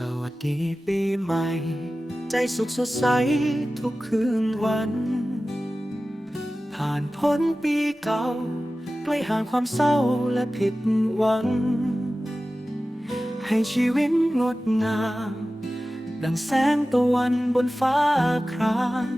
สวัสดีปีใหม่ ใจสุขสดใสทุกคืนวัน ผ่านพ้นปีเก่า ใกล้ห่างความเศร้าและผิดหวัง ให้ชีวิตงดงาม ดังแสงตะวันบนฟ้าคราม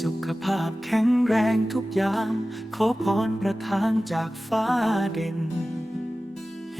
สุขภาพแข็งแรงทุกอย่าง ขอพรประทานจากฟ้าเด่น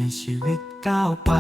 ให้ชีวิตก้าวไป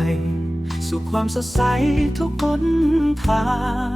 สู่ความสดใสทุกคนทา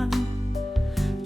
ง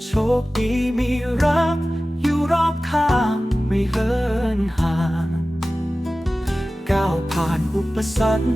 โชคดีมีรัก อยู่รอบข้างไม่เหินห่างก้าวผ่านอุปสรรค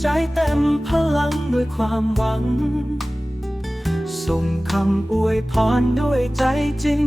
ใจเต็มพลังด้วยความหวัง ส่งคำอวยพรด้วยใจจริง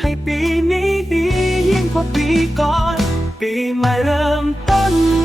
ให้ปีนี้ดียิ่งกว่าปีก่อน ปีใหม่เริ่มต้น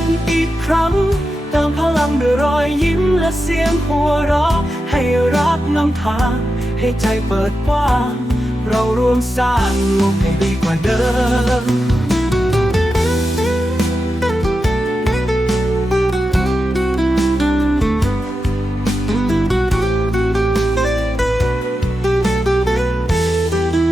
ครั้ง เติมพลังด้วยรอยยิ้มและเสียงหัวเราะ ให้รักนำทาง ให้ใจเปิดกว้าง เรารวมสร้างโลกให้ดีกว่าเดิม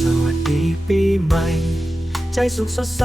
สวัสดีปีใหม่ ใจสุขสดใส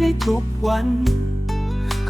ในทุกวัน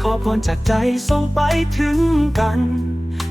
อพรจากใจส่งไปถึงกัน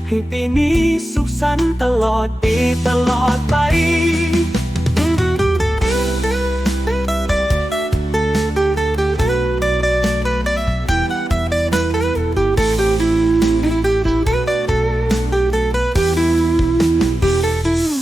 ให้ปีนี้สุขสันต์ตลอดปีตลอดไป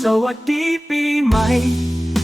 สวัสดีปีใหม่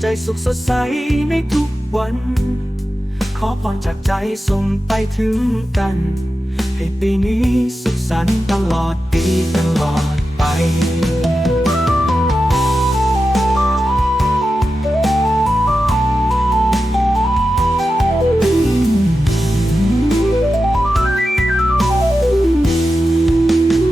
ใจสุขสดใสในทุกวัน ขอพรจากใจส่งไปถึงกัน ให้ปีนี้สุขสันต์ตลอดปีตลอดไป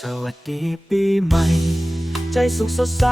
สวัสดีปีใหม่ ใจสุขสดใส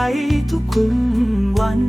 ทุกคืนวัน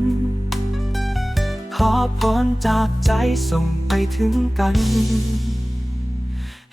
ขอพรจากใจส่งไปถึงกัน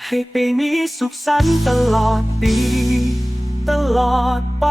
ให้ปีนี้สุขสันต์ตลอดปี ตลอดไป